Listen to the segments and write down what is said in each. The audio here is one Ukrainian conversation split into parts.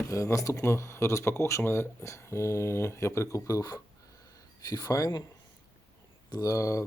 Е, Наступна розпаковка, що мене, е, я прикупив Fifine за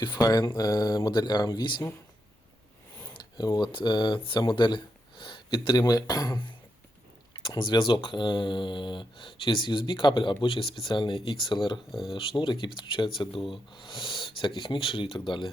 Fifine е, модель AM8. От, ця модель підтримує зв'язок через USB кабель або через спеціальний XLR е, шнур, який підключається до всяких мікшерів і так далі.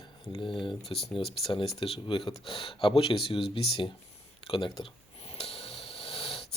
Тобто у нього спеціальний стиж виход. Або через USB-C коннектор.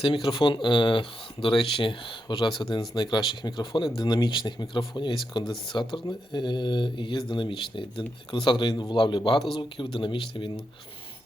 Цей мікрофон, е, до речі, вважався один з найкращих мікрофонів, динамічних мікрофонів. Є конденсаторний е, і є динамічний. Конденсатор він влавлює багато звуків, динамічний він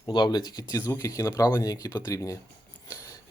улавлює тільки ті звуки, які направлені, які потрібні.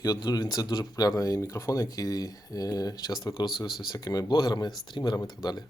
І от він це дуже популярний мікрофон, який е, часто використовується всякими блогерами, стрімерами і так далі.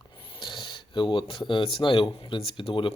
От. Ціна його, в принципі, доволі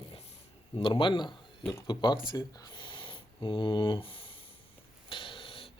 нормальна. Я купив по акції.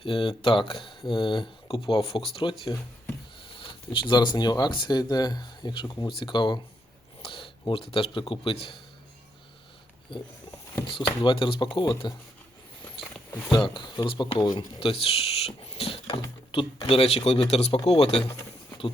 Е, Так, е, купував в Фокстроті. Зараз на нього акція йде, якщо комусь цікаво. Можете теж прикупити. Е, Собственно, давайте розпаковувати. Так, розпаковуємо. Тобто, тут, до речі, коли будете розпаковувати, тут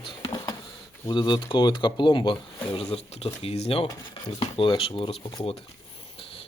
буде додаткова така пломба. Я вже трохи її зняв, щоб тут легше було розпаковувати.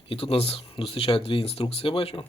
І тут нас зустрічають дві інструкції, я бачу.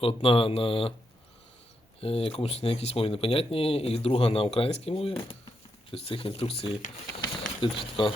Одна на якомусь на якійсь мові непонятній, і друга на українській мові. Тобто цих інструкцій така,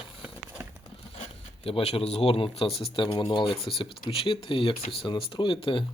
я бачу розгорнута система мануал, як це все підключити, як це все настроїти.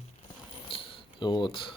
От.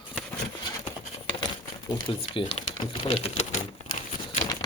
Ну, в принципі, мікрофон як.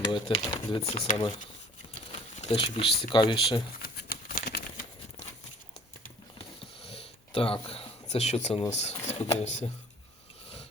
Давайте дивитися саме те, що більш цікавіше. Так, це що це у нас? Сподивимося.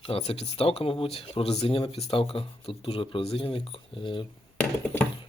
А, це підставка, мабуть, прорезиняна підставка. Тут дуже прорезиняний. е,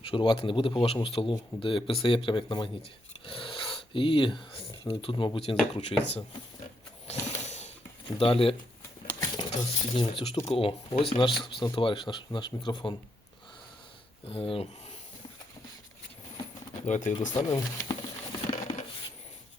Шурувати не буде по вашому столу, де писає прямо як на магніті. І тут, мабуть, він закручується. Далі піднімемо цю штуку. О, ось наш собственно, товариш, наш, наш мікрофон. Е, Давайте його достанемо.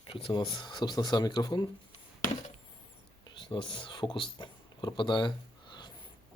Що це у нас, собственно, сам мікрофон. Щось у нас фокус пропадає.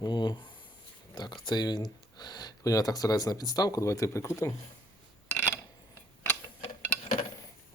М, Так, цей він. Поняв, так вставляється на підставку. Давайте прикрутимо.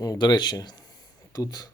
М, До речі, тут,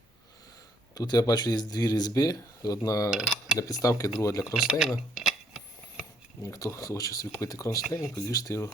тут я бачу є дві різьби. Одна для підставки, друга для кронштейна. Хто хоче собі купити кронштейн, підвіште його.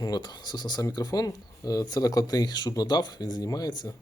От, собственно, сам мікрофон. Е, Це накладний шубнодав, він знімається.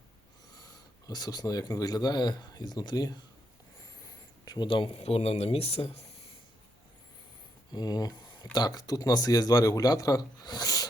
Ось, собственно, як він виглядає ізнутрі. Шубнодав повернемо на місце. Так, тут у нас є два регулятора.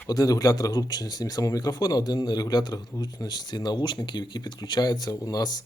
Один регулятор гучності самого мікрофона, один регулятор гучності навушників, які підключаються у нас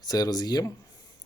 в цей роз'єм.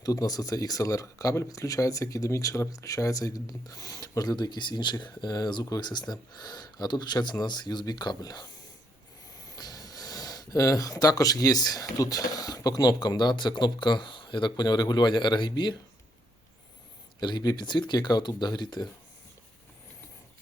Тут у нас оце XLR кабель підключається, який до мікшера підключається, і, можливо, до якихось інших е, звукових систем. А тут підключається у нас USB кабель. Е, також є тут по кнопкам, да, це кнопка, я так поняв, регулювання RGB. RGB підсвітки, яка тут догріти.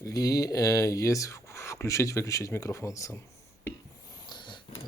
І е, є включить-виключить мікрофон сам.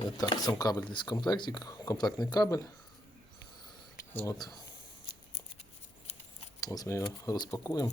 Е, так, сам кабель десь в комплекті, комплектний кабель. От. Ось ми його розпакуємо.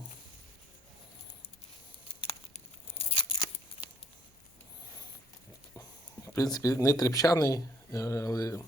В принципі, не тряпчаний, е, але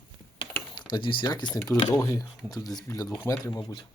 надіюсь якісний, дуже довгий, тут десь біля 2 метрів, мабуть.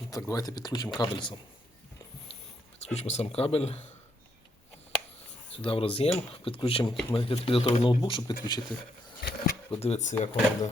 Так, давайте підключимо кабель сам. Підключимо сам кабель. Сюди в роз'єм. Підключимо. Мене ноутбук, щоб підключити. Подивитися, як воно буде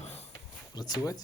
працювати.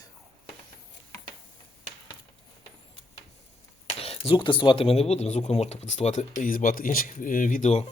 Звук тестувати ми не будемо. Звук ви можете потестувати. Є багато інших е, відео,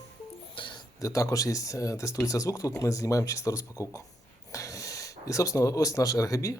де також є, е, тестується звук. Тут ми знімаємо чисто розпаковку. І, собственно, ось наш RGB.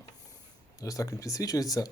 Ось так він підсвічується.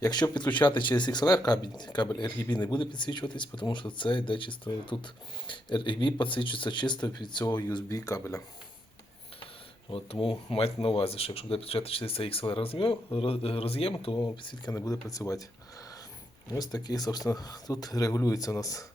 Якщо підключати через XLR кабель, кабель RGB не буде підсвічуватись, тому що це йде чисто тут RGB підсвічується чисто від цього USB кабеля. От, тому майте на увазі, що якщо буде підключати через цей XLR роз'єм, то підсвітка не буде працювати. Ось такий, собственно, тут регулюється у нас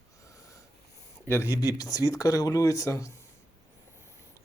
RGB підсвітка регулюється.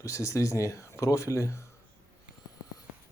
Тут є різні профілі.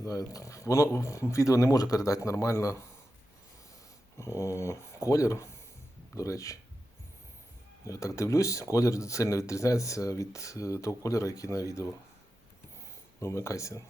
Да, Воно відео не може передати нормально о, колір, до речі. Я так дивлюсь, колір сильно відрізняється від е, того кольору, який на відео. Вмикайся.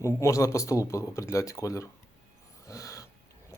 Ну, можна по столу определяти колір.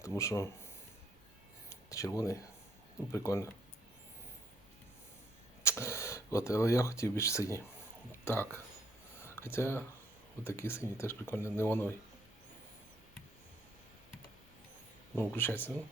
Тому що червоний. Ну, прикольно. От, але я хотів більш синій. Так. Хоча отакий синій теж прикольно, неоновий. Ну, включайся. ну.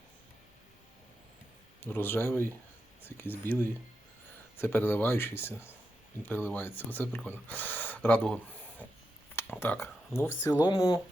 Рожевий, це якийсь білий. Це переливаючийся. Він переливається. Оце прикольно. Радуга. Так, ну в цілому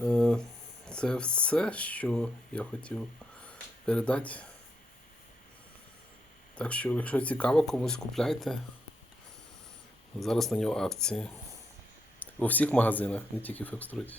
е, це все, що я хотів передати. Так що, якщо цікаво, комусь купляйте. Зараз на нього акції. У всіх магазинах, не тільки в Фекструті.